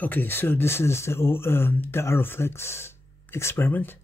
Okay, so this is the um, the Arrowflex experiment.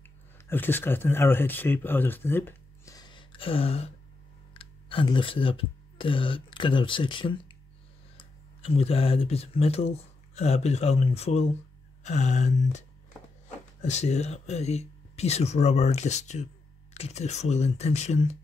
I've just got an arrowhead shape out of the nib uh, and lifted up the cutout section. I'm going to add a bit of metal, a bit of aluminium foil, and I see a, a piece of rubber just to keep the foil in tension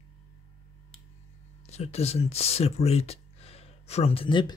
so it doesn't separate from the nib.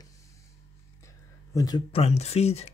I'm going to prime the feed.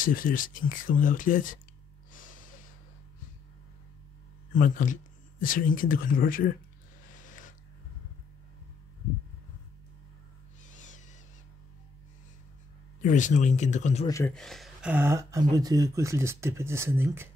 See if there's ink coming out yet. might not. Is there ink in the converter? There is no ink in the converter. Uh, I'm going to quickly just dip it this in ink.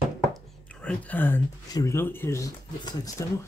Right, and here we go. Here's the flex demo.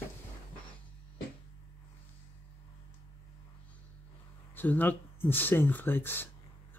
So not insane flex,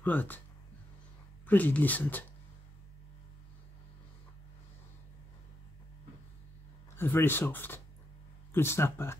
but pretty decent. And very soft. Good snapback.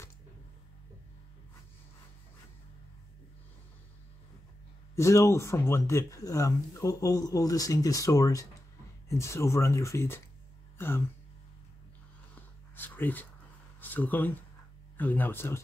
This is all from one dip. Um, all, all, all, this ink is stored in this over under feed. Um, it's great. Still going. Oh, now it's out.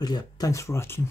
But yeah, thanks for watching.